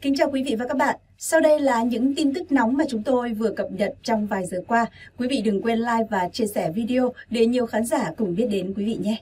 Kính chào quý vị và các bạn. Sau đây là những tin tức nóng mà chúng tôi vừa cập nhật trong vài giờ qua. Quý vị đừng quên like và chia sẻ video để nhiều khán giả cùng biết đến quý vị nhé.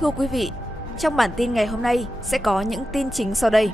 Thưa quý vị, trong bản tin ngày hôm nay sẽ có những tin chính sau đây.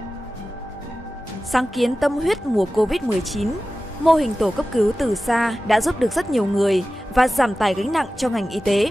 Sáng kiến tâm huyết mùa Covid-19, mô hình tổ cấp cứu từ xa đã giúp được rất nhiều người và giảm tải gánh nặng cho ngành y tế.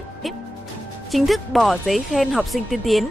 Chính thức bỏ giấy khen học sinh tiên tiến.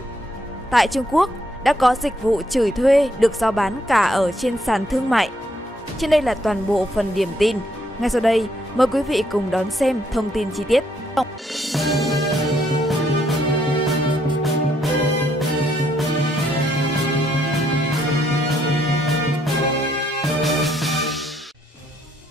Tại Trung Quốc, đã có dịch vụ chửi thuê được giao bán cả ở trên sàn thương mại. Trên đây là toàn bộ phần điểm tin. Ngay sau đây, mời quý vị cùng đón xem thông tin chi tiết.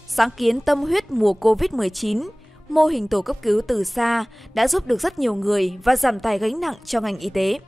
Sáng kiến tâm huyết mùa Covid-19, mô hình tổ cấp cứu từ xa đã giúp được rất nhiều người và giảm tài gánh nặng cho ngành y tế.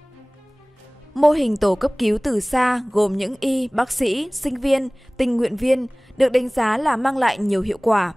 Mô hình tổ cấp cứu từ xa gồm những y, bác sĩ, sinh viên, tình nguyện viên được đánh giá là mang lại nhiều hiệu quả.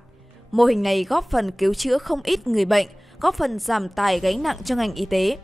Mô hình này góp phần cứu chữa không ít người bệnh, góp phần giảm tài gánh nặng cho ngành y tế.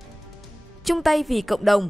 Chung tay vì cộng đồng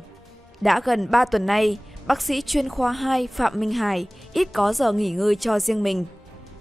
Đã gần 3 tuần nay, bác sĩ chuyên khoa 2 Phạm Minh Hải ít có giờ nghỉ ngơi cho riêng mình.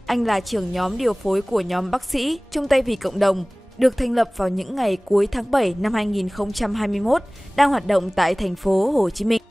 Anh là trưởng nhóm điều phối của nhóm bác sĩ Chung tay vì cộng đồng được thành lập vào những ngày cuối tháng 7 năm 2021, đang hoạt động tại thành phố Hồ Chí Minh.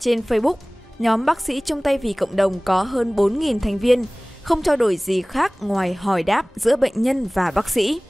Trên Facebook, nhóm bác sĩ chung tay vì cộng đồng có hơn 4.000 thành viên, không trao đổi gì khác ngoài hỏi đáp giữa bệnh nhân và bác sĩ.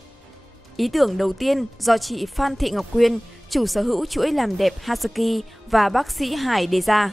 Ý tưởng đầu tiên do chị Phan Thị Ngọc Quyên, chủ sở hữu chuỗi làm đẹp Hasaki và bác sĩ Hải đề ra.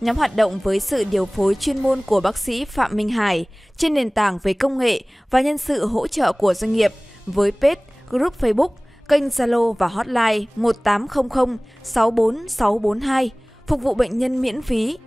Nhóm hoạt động với sự điều phối chuyên môn của bác sĩ Phạm Minh Hải trên nền tảng về công nghệ và nhân sự hỗ trợ của doanh nghiệp – với page, group Facebook, kênh Zalo và hotline 1800 64642 phục vụ bệnh nhân miễn phí.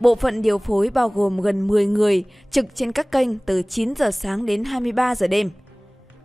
Bộ phận điều phối bao gồm gần 10 người trực trên các kênh từ 9 giờ sáng đến 23 giờ đêm.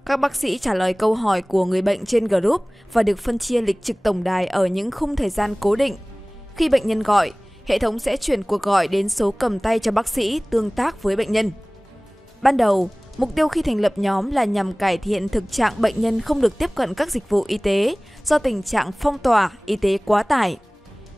Các bác sĩ trả lời câu hỏi của người bệnh trên group và được phân chia lịch trực tổng đài ở những khung thời gian cố định. Khi bệnh nhân gọi, hệ thống sẽ chuyển cuộc gọi đến số cầm tay cho bác sĩ tương tác với bệnh nhân. Ban đầu, Mục tiêu khi thành lập nhóm là nhằm cải thiện thực trạng bệnh nhân không được tiếp cận các dịch vụ y tế do tình trạng phong tỏa, y tế quá tải.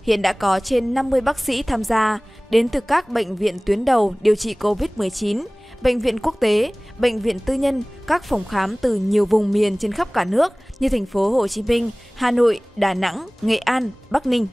Hiện đã có trên 50 bác sĩ tham gia đến từ các bệnh viện tuyến đầu điều trị COVID-19, bệnh viện quốc tế, bệnh viện tư nhân, các phòng khám từ nhiều vùng miền trên khắp cả nước như thành phố Hồ Chí Minh, Hà Nội, Đà Nẵng, Nghệ An, Bắc Ninh.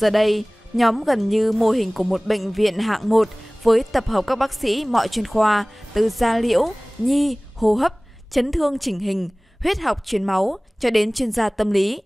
Giờ đây, nhóm gần như mô hình của một bệnh viện hạng 1 với tập hợp các bác sĩ mọi chuyên khoa từ da liễu, nhi, hô hấp, chấn thương chỉnh hình, huyết học truyền máu cho đến chuyên gia tâm lý.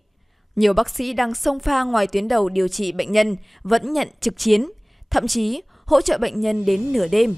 Nhiều bác sĩ đang sông pha ngoài tuyến đầu điều trị bệnh nhân vẫn nhận trực chiến, thậm chí hỗ trợ bệnh nhân đến nửa đêm.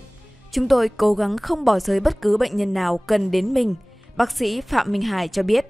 Chúng tôi cố gắng không bỏ rơi bất cứ bệnh nhân nào cần đến mình, bác sĩ Phạm Minh Hải cho biết.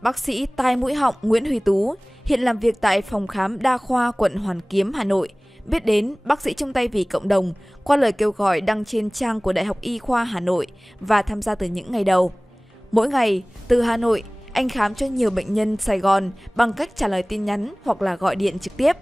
Bác sĩ tai mũi họng Nguyễn Huy Tú hiện làm việc tại phòng khám đa khoa quận Hoàn Kiếm, Hà Nội – biết đến bác sĩ chung tay vì cộng đồng qua lời kêu gọi đăng trên trang của Đại học Y khoa Hà Nội và tham gia từ những ngày đầu. Mỗi ngày, từ Hà Nội, anh khám cho nhiều bệnh nhân Sài Gòn bằng cách trả lời tin nhắn hoặc là gọi điện trực tiếp.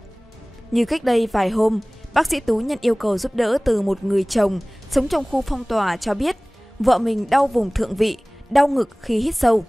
Như cách đây vài hôm, bác sĩ Tú nhận yêu cầu giúp đỡ từ một người chồng sống trong khu phong tỏa cho biết vợ mình đau vùng thượng vị, đau ngực khi hít sâu.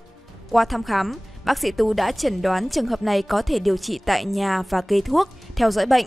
Qua thăm khám, bác sĩ Tú đã chẩn đoán trường hợp này có thể điều trị tại nhà và kê thuốc, theo dõi bệnh.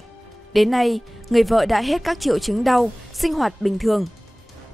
Đến nay, người vợ đã hết các triệu chứng đau, sinh hoạt bình thường.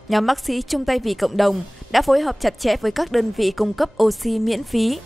Nhóm bác sĩ chung tay vì cộng đồng đã phối hợp chặt chẽ với các đơn vị cung cấp oxy miễn phí.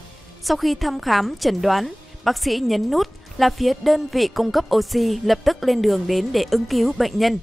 Sau khi thăm khám, chẩn đoán, bác sĩ nhấn nút là phía đơn vị cung cấp oxy lập tức lên đường đến để ứng cứu bệnh nhân.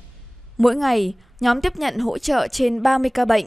Mỗi ngày, nhóm tiếp nhận hỗ trợ trên 30 ca bệnh.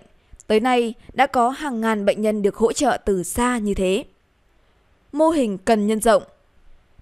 Tới nay, đã có hàng ngàn bệnh nhân được hỗ trợ từ xa như thế. Mô hình cần nhân rộng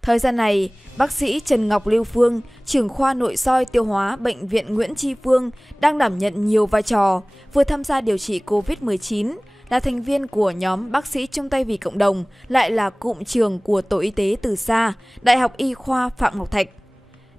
Thời gian này, bác sĩ Trần Ngọc Lưu Phương, trưởng khoa nội soi tiêu hóa Bệnh viện Nguyễn Tri Phương đang đảm nhận nhiều vai trò, vừa tham gia điều trị COVID-19, là thành viên của nhóm bác sĩ chung tay vì cộng đồng, lại là cụm trường của Tổ y tế từ xa, Đại học Y khoa Phạm Ngọc Thạch.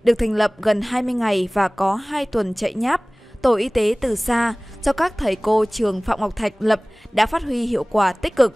Được thành lập gần 20 ngày và có 2 tuần chạy nháp, Tổ y tế từ xa do các thầy cô trường Phạm Ngọc Thạch lập đã phát huy hiệu quả tích cực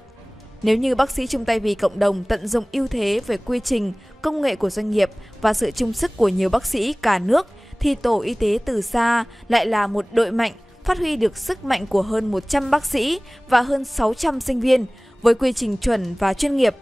nếu như bác sĩ chung tay vì cộng đồng tận dụng ưu thế về quy trình, công nghệ của doanh nghiệp và sự chung sức của nhiều bác sĩ cả nước, thì tổ y tế từ xa lại là một đội mạnh phát huy được sức mạnh của hơn 100 bác sĩ và hơn 600 sinh viên với quy trình chuẩn và chuyên nghiệp.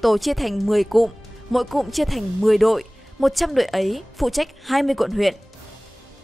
Tổ chia thành 10 cụm, mỗi cụm chia thành 10 đội, 100 đội ấy phụ trách 20 quận huyện.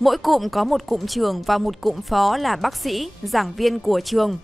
Mỗi cụm có một cụm trường và một cụm phó là bác sĩ, giảng viên của trường.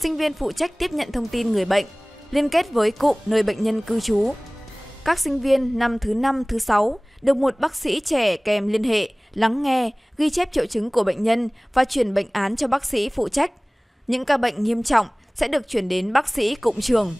Sinh viên phụ trách tiếp nhận thông tin người bệnh, liên kết với cụm nơi bệnh nhân cư trú. Các sinh viên năm thứ 5, thứ 6 được một bác sĩ trẻ kèm liên hệ, lắng nghe, ghi chép triệu chứng của bệnh nhân và chuyển bệnh án cho bác sĩ phụ trách. Những ca bệnh nghiêm trọng sẽ được chuyển đến bác sĩ cụm trường.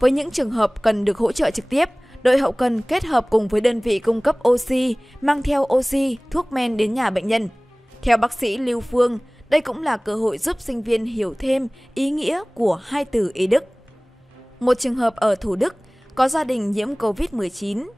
Với những trường hợp cần được hỗ trợ trực tiếp, đội hậu cần kết hợp cùng với đơn vị cung cấp oxy, mang theo oxy, thuốc men đến nhà bệnh nhân. Theo bác sĩ Lưu Phương, đây cũng là cơ hội giúp sinh viên hiểu thêm ý nghĩa của hai từ y đức. Một trường hợp ở Thủ Đức có gia đình nhiễm COVID-19.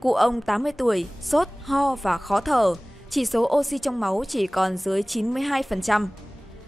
Cụ ông 80 tuổi, sốt, ho và khó thở, chỉ số oxy trong máu chỉ còn dưới 92%.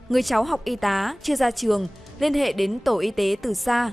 Người cháu học y tá, chưa ra trường, liên hệ đến tổ y tế từ xa.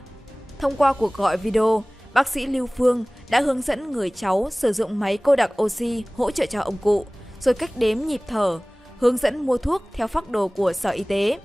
Thông qua cuộc gọi video, bác sĩ Lưu Phương đã hướng dẫn người cháu sử dụng máy cô đặc oxy hỗ trợ cho ông cụ, rồi cách đếm nhịp thở, hướng dẫn mua thuốc theo phác đồ của Sở Y tế.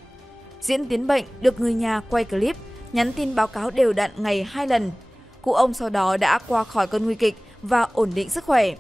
Diễn tiến bệnh được người nhà quay clip, nhắn tin báo cáo đều đặn ngày hai lần. Cụ ông sau đó đã qua khỏi cơn nguy kịch và ổn định sức khỏe.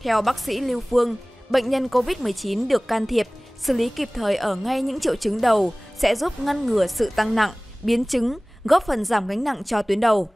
Theo bác sĩ Lưu Phương, bệnh nhân COVID-19 được can thiệp, xử lý kịp thời ở ngay những triệu chứng đầu sẽ giúp ngăn ngừa sự tăng nặng, biến chứng, góp phần giảm gánh nặng cho tuyến đầu.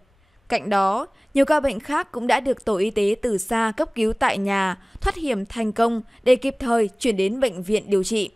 Cạnh đó, nhiều ca bệnh khác cũng đã được tổ y tế từ xa cấp cứu tại nhà, thoát hiểm thành công để kịp thời chuyển đến bệnh viện điều trị.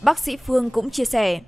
Bác sĩ Phương cũng chia sẻ,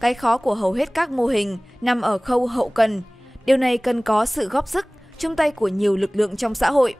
cái khó của hầu hết các mô hình nằm ở khâu hậu cần. Điều này cần có sự góp sức, chung tay của nhiều lực lượng trong xã hội.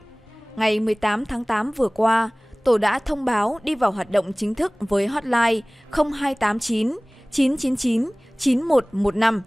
Ngày 18 tháng 8 vừa qua, tổ đã thông báo đi vào hoạt động chính thức với hotline 0289 999 9115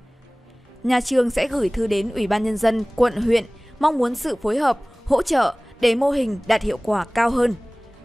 nhà trường sẽ gửi thư đến Ủy ban Nhân dân quận huyện mong muốn sự phối hợp, hỗ trợ để mô hình đạt hiệu quả cao hơn.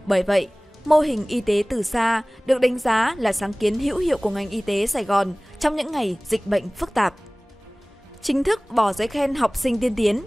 Bởi vậy, mô hình y tế từ xa được đánh giá là sáng kiến hữu hiệu của ngành y tế Sài Gòn trong những ngày dịch bệnh phức tạp. Chính thức bỏ giấy khen học sinh tiên tiến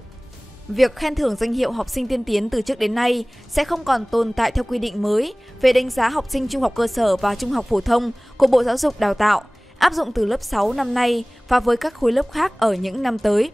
Việc khen thưởng danh hiệu học sinh tiên tiến từ trước đến nay sẽ không còn tồn tại theo quy định mới về đánh giá học sinh trung học cơ sở và trung học phổ thông của Bộ Giáo dục Đào tạo – áp dụng từ lớp 6 năm nay và với các khối lớp khác ở những năm tới.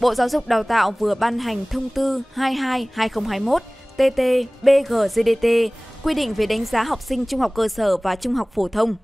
Bộ Giáo dục Đào tạo vừa ban hành thông tư 22-2021 TT-BGGDT quy định về đánh giá học sinh trung học cơ sở và trung học phổ thông.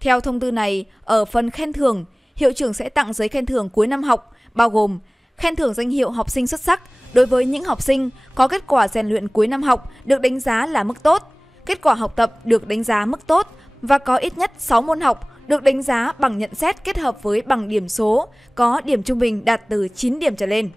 Theo thông tư này, ở phần khen thưởng, hiệu trưởng sẽ tặng giấy khen thưởng cuối năm học, bao gồm khen thưởng danh hiệu học sinh xuất sắc đối với những học sinh có kết quả rèn luyện cuối năm học được đánh giá là mức tốt, kết quả học tập được đánh giá mức tốt và có ít nhất 6 môn học được đánh giá bằng nhận xét kết hợp với bằng điểm số, có điểm trung bình đạt từ 9 điểm trở lên.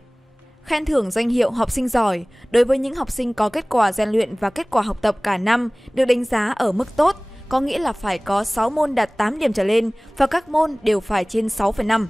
Khen thưởng danh hiệu học sinh giỏi đối với những học sinh có kết quả rèn luyện và kết quả học tập cả năm được đánh giá ở mức tốt, có nghĩa là phải có 6 môn đạt 8 điểm trở lên và các môn đều phải trên 6,5.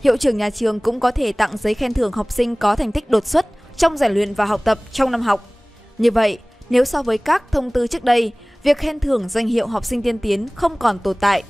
Hiệu trưởng nhà trường cũng có thể tặng giấy khen thưởng học sinh có thành tích đột xuất trong rèn luyện và học tập trong năm học. Như vậy, nếu so với các thông tư trước đây, việc khen thưởng danh hiệu học sinh tiên tiến không còn tồn tại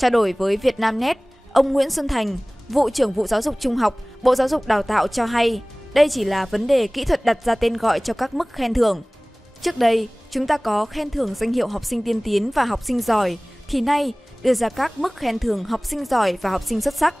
Trao đổi với Vietnamnet, ông Nguyễn Xuân Thành, vụ trưởng vụ giáo dục trung học, Bộ Giáo dục Đào tạo cho hay, đây chỉ là vấn đề kỹ thuật đặt ra tên gọi cho các mức khen thưởng. Trước đây, chúng ta có khen thưởng danh hiệu học sinh tiên tiến và học sinh giỏi, thì nay đưa ra các mức khen thưởng học sinh giỏi và học sinh xuất sắc.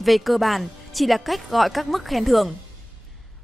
Về cơ bản, chỉ là cách gọi các mức khen thưởng.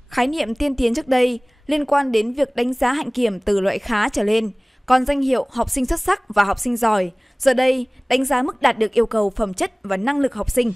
Khái niệm tiên tiến trước đây liên quan đến việc đánh giá hạnh kiểm từ loại khá trở lên – còn danh hiệu học sinh xuất sắc và học sinh giỏi, giờ đây đánh giá mức đạt được yêu cầu phẩm chất và năng lực học sinh.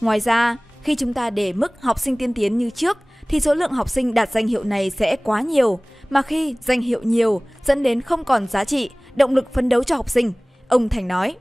Ngoài ra, khi chúng ta để mức học sinh tiên tiến như trước thì số lượng học sinh đạt danh hiệu này sẽ quá nhiều, mà khi danh hiệu nhiều dẫn đến không còn giá trị, động lực phấn đấu cho học sinh, ông Thành nói.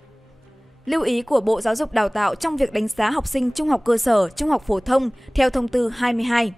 Lưu ý của Bộ Giáo dục Đào tạo trong việc đánh giá học sinh trung học cơ sở, trung học phổ thông theo thông tư 22.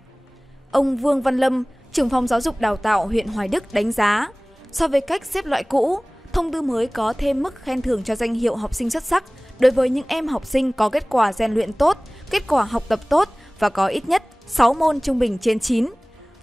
Ông Vương Văn Lâm, trưởng phòng giáo dục đào tạo huyện Hoài Đức đánh giá So với cách xếp loại cũ, thông tư mới có thêm mức khen thưởng cho danh hiệu học sinh xuất sắc đối với những em học sinh có kết quả rèn luyện tốt, kết quả học tập tốt và có ít nhất 6 môn trung bình trên 9.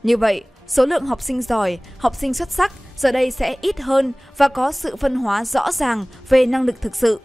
Như vậy, số lượng học sinh giỏi, học sinh xuất sắc giờ đây sẽ ít hơn và có sự phân hóa rõ ràng về năng lực thực sự.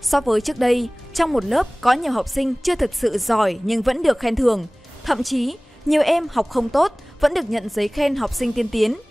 So với trước đây, trong một lớp có nhiều học sinh chưa thực sự giỏi nhưng vẫn được khen thưởng. Thậm chí, nhiều em học không tốt vẫn được nhận giấy khen học sinh tiên tiến –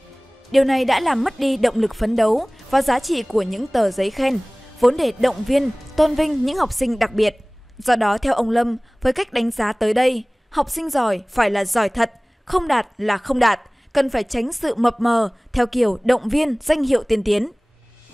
Điều này đã làm mất đi động lực phấn đấu và giá trị của những tờ giấy khen, vốn để động viên, tôn vinh những học sinh đặc biệt. Do đó theo ông Lâm, với cách đánh giá tới đây, học sinh giỏi phải là giỏi thật, không đạt là không đạt, cần phải tránh sự mập mờ theo kiểu động viên danh hiệu tiên tiến.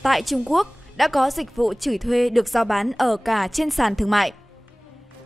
Tại Trung Quốc, đã có dịch vụ chửi thuê được giao bán ở cả trên sàn thương mại.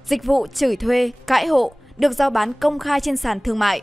Dịch vụ chửi thuê, cãi hộ được giao bán công khai trên sàn thương mại.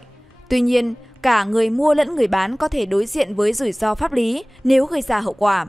Tuy nhiên, cả người mua lẫn người bán có thể đối diện với rủi ro pháp lý nếu gây ra hậu quả.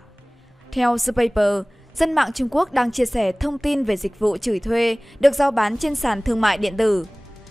Theo The Paper, dân mạng Trung Quốc đang chia sẻ thông tin về dịch vụ chửi thuê được giao bán trên sàn thương mại điện tử.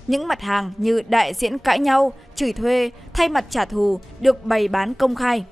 Những mặt hàng như đại diễn cãi nhau, chửi thuê, thay mặt trả thù được bày bán công khai.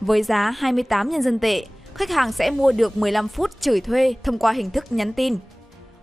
Với giá 28 nhân dân tệ, khách hàng sẽ mua được 15 phút chửi thuê thông qua hình thức nhắn tin.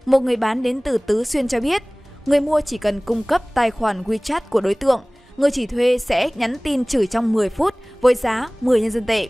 Một người bán đến từ Tứ Xuyên cho biết, người mua chỉ cần cung cấp tài khoản WeChat của đối tượng, người chỉ thuê sẽ nhắn tin chửi trong 10 phút với giá 10 nhân dân tệ.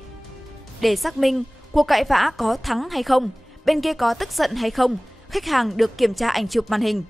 Để xác minh cuộc cãi vã có thắng hay không, bên kia có tức giận hay không, khách hàng được kiểm tra ảnh chụp màn hình.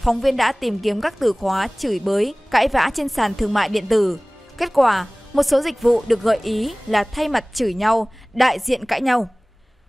Phóng viên đã tìm kiếm các từ khóa chửi bới, cãi vã trên sàn thương mại điện tử. Kết quả, một số dịch vụ được gợi ý là thay mặt chửi nhau, đại diện cãi nhau.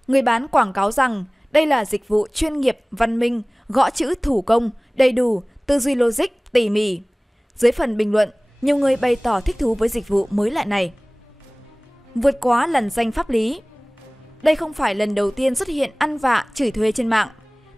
Người bán quảng cáo rằng đây là dịch vụ chuyên nghiệp, văn minh, gõ chữ thủ công, đầy đủ, tư duy logic, tỉ mỉ. Dưới phần bình luận, nhiều người bày tỏ thích thú với dịch vụ mới lạ này. Vượt quá lần danh pháp lý Đây không phải lần đầu tiên xuất hiện ăn vạ chửi thuê trên mạng.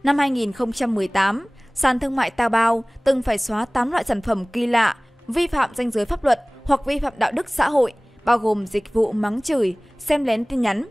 Năm 2018, sàn thương mại Taobao từng phải xóa 8 loại sản phẩm kỳ lạ, vi phạm danh giới pháp luật hoặc vi phạm đạo đức xã hội, bao gồm dịch vụ mắng chửi, xem lén tin nhắn.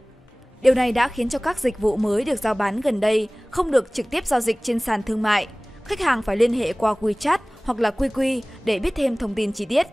Điều này đã khiến cho các dịch vụ mới được giao bán gần đây không được trực tiếp giao dịch trên sàn thương mại. Khách hàng phải liên hệ qua WeChat hoặc là QQ để biết thêm thông tin chi tiết.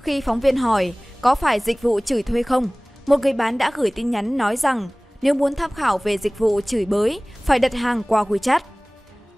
Khi phóng viên hỏi có phải dịch vụ chửi thuê không, một người bán đã gửi tin nhắn nói rằng nếu muốn tham khảo về dịch vụ chửi bới, phải đặt hàng qua WeChat.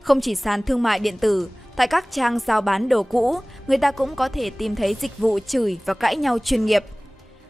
Không chỉ sàn thương mại điện tử, tại các trang giao bán đồ cũ, người ta cũng có thể tìm thấy dịch vụ chửi và cãi nhau chuyên nghiệp.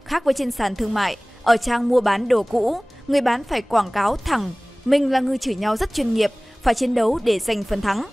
Khác với trên sàn thương mại, ở trang mua bán đồ cũ, người bán phải quảng cáo thẳng mình là người chửi nhau rất chuyên nghiệp, phải chiến đấu để giành phần thắng.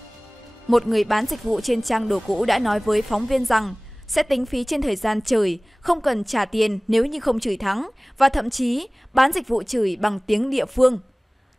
Một người bán dịch vụ trên trang đồ cũ đã nói với phóng viên rằng sẽ tính phí trên thời gian chửi, không cần trả tiền nếu như không chửi thắng và thậm chí bán dịch vụ chửi bằng tiếng địa phương.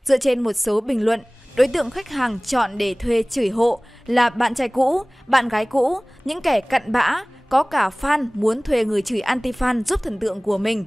Dựa trên một số bình luận, đối tượng khách hàng chọn để thuê chửi hộ là bạn trai cũ, bạn gái cũ, những kẻ cặn bã, có cả fan muốn thuê người chửi anti-fan giúp thần tượng của mình.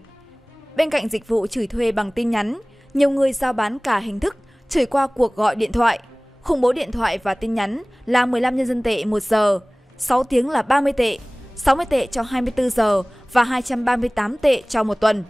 Bên cạnh dịch vụ chửi thuê bằng tin nhắn, nhiều người giao bán cả hình thức chửi qua cuộc gọi điện thoại. Khủng bố điện thoại và tin nhắn là 15 nhân dân tệ một giờ, 6 tiếng là 30 tệ, 60 tệ cho 24 giờ và 238 tệ cho một tuần.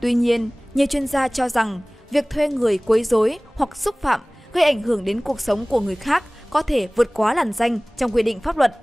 Tuy nhiên, nhiều chuyên gia cho rằng việc thuê người quấy rối hoặc xúc phạm gây ảnh hưởng đến cuộc sống của người khác có thể vượt quá làn danh trong quy định pháp luật.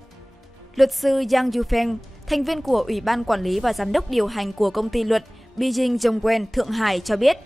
Luật sư Yang Yufeng, thành viên của Ủy ban Quản lý và Giám đốc điều hành của công ty luật Beijing Zhongwen Thượng Hải cho biết,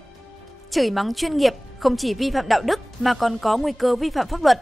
chửi mắng chuyên nghiệp không chỉ vi phạm đạo đức mà còn có nguy cơ vi phạm pháp luật.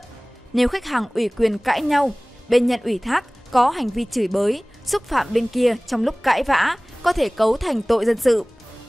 Nếu khách hàng ủy quyền cãi nhau, bên nhận ủy thác có hành vi chửi bới, xúc phạm bên kia trong lúc cãi vã có thể cấu thành tội dân sự.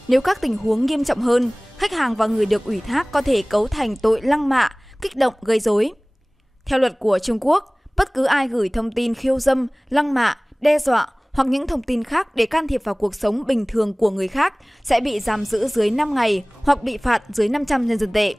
Nếu các tình huống nghiêm trọng hơn, khách hàng và người được ủy thác có thể cấu thành tội lăng mạ, kích động gây rối. Theo luật của Trung Quốc, bất cứ ai gửi thông tin khiêu dâm, lăng mạ, đe dọa hoặc những thông tin khác để can thiệp vào cuộc sống bình thường của người khác sẽ bị giam giữ dưới 5 ngày hoặc bị phạt dưới 500 nhân dân tệ.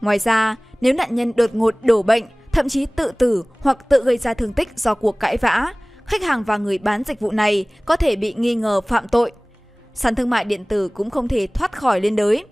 Ngoài ra, nếu nạn nhân đột ngột đổ bệnh, thậm chí tự tử hoặc tự gây ra thương tích do cuộc cãi vã, khách hàng và người bán dịch vụ này có thể bị nghi ngờ phạm tội. Sàn thương mại điện tử cũng không thể thoát khỏi liên đới.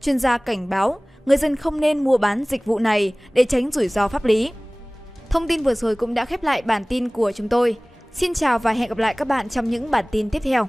Chuyên gia cảnh báo người dân không nên mua bán dịch vụ này để tránh rủi ro pháp lý. Thông tin vừa rồi cũng đã khép lại bản tin của chúng tôi. Xin chào và hẹn gặp lại các bạn trong những bản tin tiếp theo.